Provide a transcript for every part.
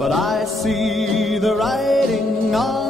but I see the writing on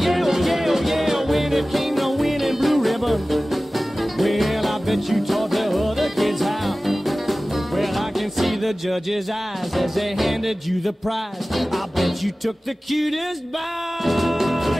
yeah, oh yeah, oh yeah, oh, when it came to winning blue ribbon. Well, I bet you taught the other kids how. Well, I can see the judge's eyes as they handed you the prize. I bet you took the cutest bow.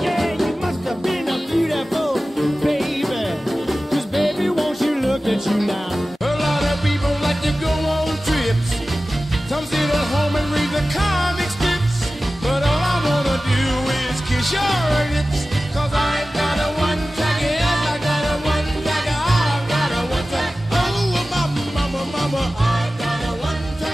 Yeah, you must have been a beautiful baby. Cause baby, won't you look at you now?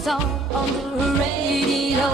Song on the radio.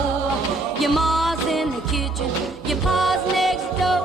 Your ma's in the kitchen, your pa's next door.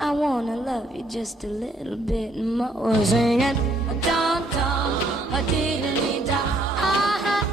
I wanna love you just a little bit more. Singing a dum dum, a diddly dum, uh-huh,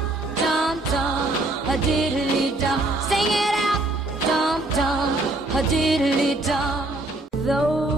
dum dum, a diddly dum. Sing it out, dum dum, a diddly dum. Though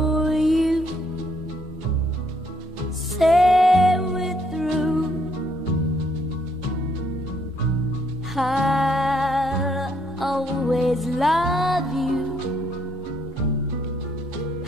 I'll always love you,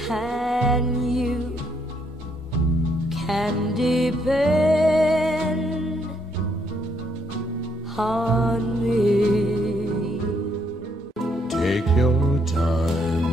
and you can depend on me. Take your time.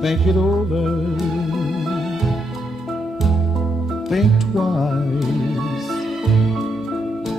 Think it over. Think twice.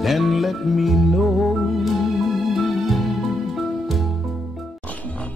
Then let me know.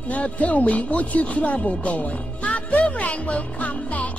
Now tell me, what's your trouble, boy? My boomerang won't come back.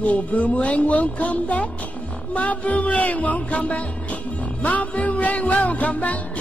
Your boomerang won't come back? My boomerang won't come back. My boomerang won't come back.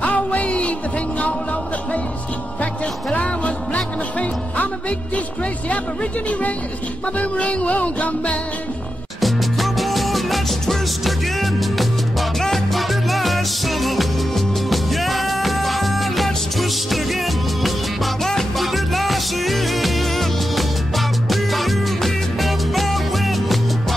I'll wave the thing all over the place. Practice till I was black in the face. I'm a big disgrace, the aborigine race. My boomerang won't come back.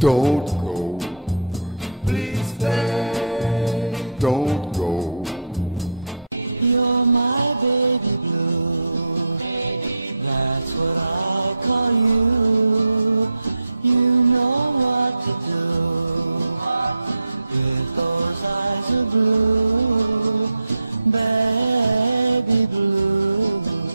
Don't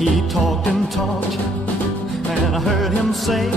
He talked and talked, and I heard him say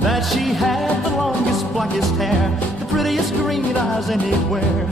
that she had the longest, blackest hair, the prettiest green eyes anywhere,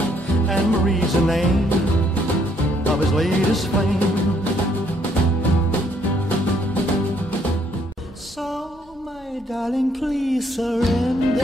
and Marie's the name of his latest flame. Darling, please surrender.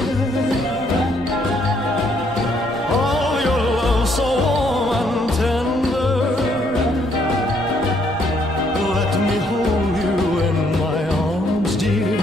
Oh, your love so warm and tender. Let me hold you in my arms, dear,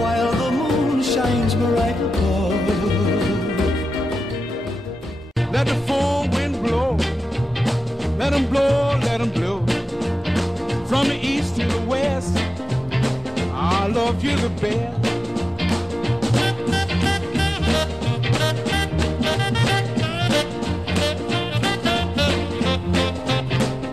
while the moon shines bright above. Let the wind blow. Let 'em blow, let 'em blow. Love you the best.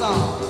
Song.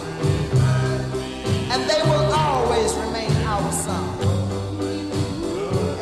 And they will always remain our song.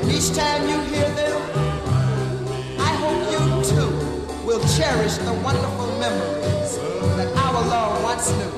And each time you hear them, I hope you too will cherish the wonderful memories that our love once knew.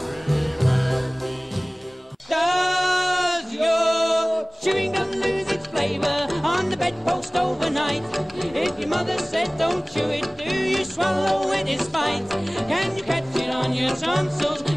Does your chewing gum lose its flavor on the bedpost overnight? If your mother said don't chew it, do you swallow it in spite? Can you catch it on your tonsils?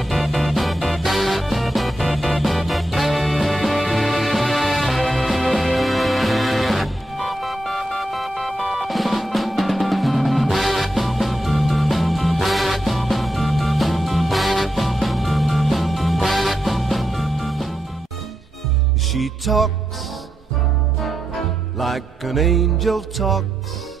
An angel talks,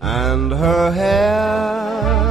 and her hair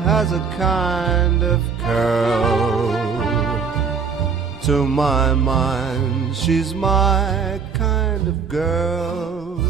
has a kind of curl. To my mind, she's my kind of girl.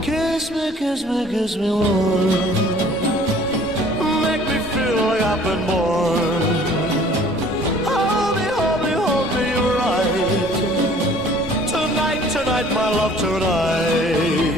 Kiss me, kiss me, kiss me warm. Make me feel like I've been born. Tonight, my love, tonight.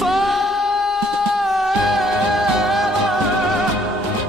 Forever,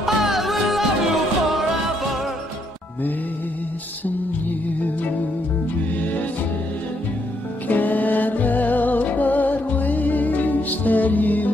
I will love you forever. Missing you. Can't help but wish that you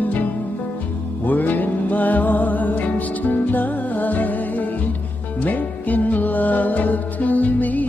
were in my arms tonight, making love to me.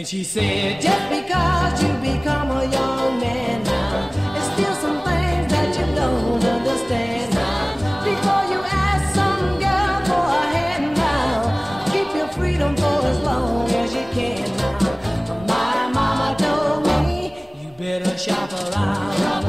And she said, just because you become a young man now, there's still some things that you don't understand now. Before you ask some girl for a hand now, keep your freedom for as long as you can now. My mama told me you better shop around.